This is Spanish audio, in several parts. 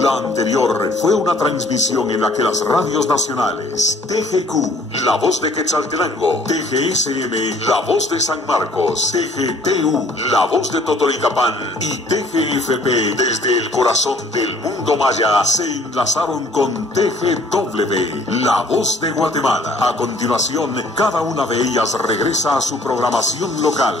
La anterior fue una transmisión en la que las radios nacionales TGQ, La Voz de Quetzaltenango, TGSM, La Voz de San Marcos, TGTU, La Voz de Totonicapán y TGFP desde el corazón del mundo maya se enlazaron con TGW, La Voz de Guatemala. A continuación, cada una de ellas regresa a su programación local.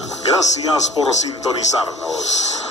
Gracias por sintonizarnos.